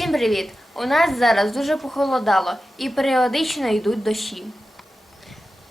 Всім привіт! У нас зараз дуже похолодало і періодично йдуть дощі.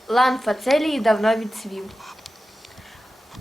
Лан фацелії давно відсвів.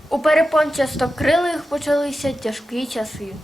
У перепончастокрилих почалися тяжкі часи.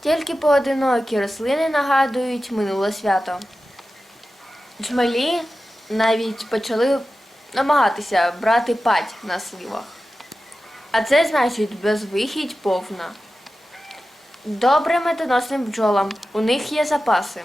Тільки поодинокі рослини нагадують минуле свято. Джмелі навіть почали намагатися брати пать на сливах. А це значить безвихідь повна. Добрим медоносним бджолам у них є запаси.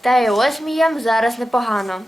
Та й осміям зараз непогано.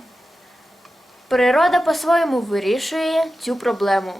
Природа по-своєму вирішує цю проблему,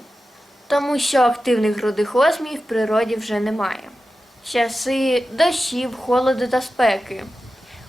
тому що активних рудих осмій в природі вже немає. Часи дощів, холоду та спеки.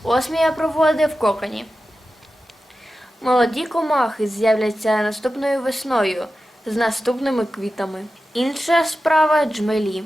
Осмія проводить в коконі. Молоді комахи з'являться наступною весною з наступними квітами. Інша справа джмелі.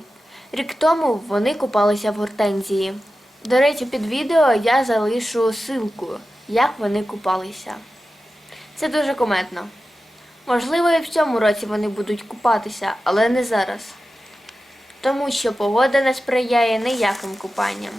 Рік тому вони купалися в гортензії. До речі, під відео я залишу ссылку, як вони купалися. Це дуже кометно. Можливо, і в цьому році вони будуть купатися, але не зараз. Тому що погода не сприяє ніяким купанням.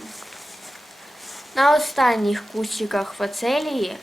На останніх кущиках фацелії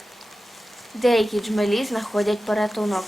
деякі джмелі знаходять порятунок.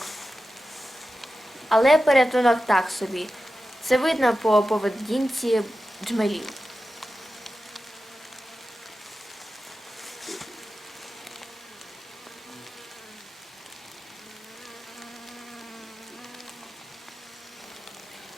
Але порятунок так собі. Це видно по поведінці джмелів.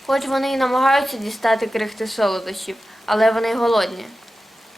Хоч вони і намагаються дістати крихти солодощів, але вони голодні.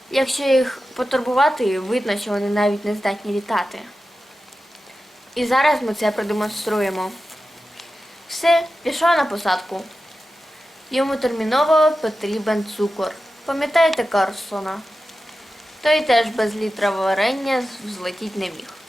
Якщо їх потурбувати, видно, що вони навіть не здатні літати. І зараз ми це продемонструємо. Все, пішов на посадку. Йому терміново потрібен цукор. Пам'ятаєте Карлсона? Той теж без літра варення взлетіть не міг.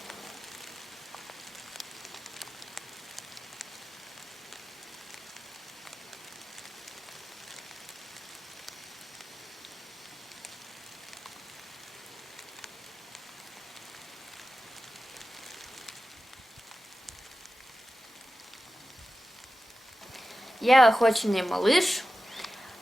Я хоч і не малиш,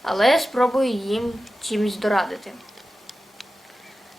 але спробую їм чимось дорадити.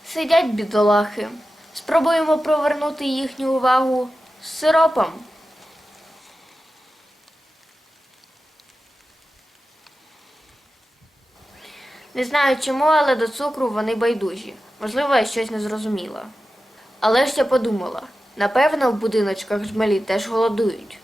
Сидять бідолахи. Спробуємо провернути їхню увагу з сиропом. Не знаю чому, але до цукру вони байдужі. Можливо, я щось не зрозуміла. Але ж я подумала, напевно, в будиночках жмелі теж голодують.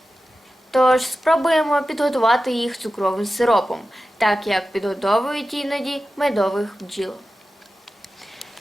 Тож спробуємо підготувати їх цукровим сиропом, так як підготовують іноді медових бджіл.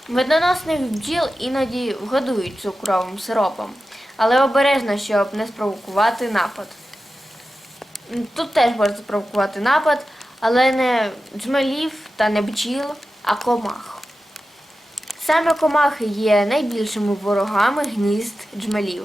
Медоносних бджіл іноді вгодують цукровим сиропом, але обережно, щоб не спровокувати напад. Тут теж можна спровокувати напад, але не джмелів та не бджіл, а комах. Саме комахи є найбільшими ворогами гнізд джмелів.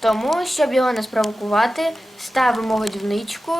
Тому, щоб його не спровокувати, ставимо годівничку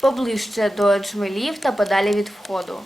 поближче до джмелів та подалі від входу.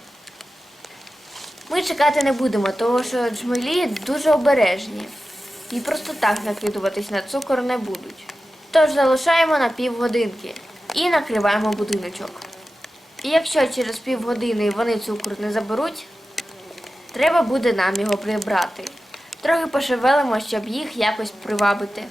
Ми чекати не будемо, тому що джмелі дуже обережні і просто так накидуватись на цукор не будуть. Тож залишаємо на півгодинки і накриваємо будиночок. І якщо через півгодини вони цукор не заберуть, треба буде нам його прибрати. Трохи пошевелимо, щоб їх якось привабити.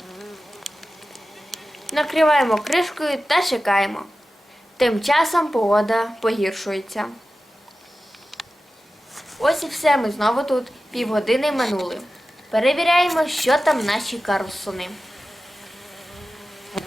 Накриваємо кришкою та чекаємо. Тим часом погода погіршується. Ось і все, ми знову тут півгодини минули. Перевіряємо, що там наші Карлсони.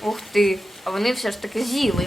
Ух ти, а вони все ж таки з'їли.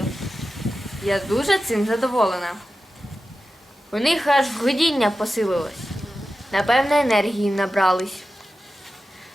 Я дуже цим задоволена. У них аж годіння посилилось. Напевно, енергії набрались.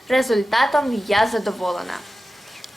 Результатом я задоволена.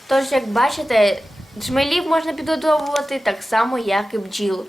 Тож, як бачите, джмелів можна підготовувати так само, як і бджіл.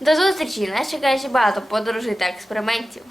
До зустрічі! Нас чекає ще багато подорожей та експериментів.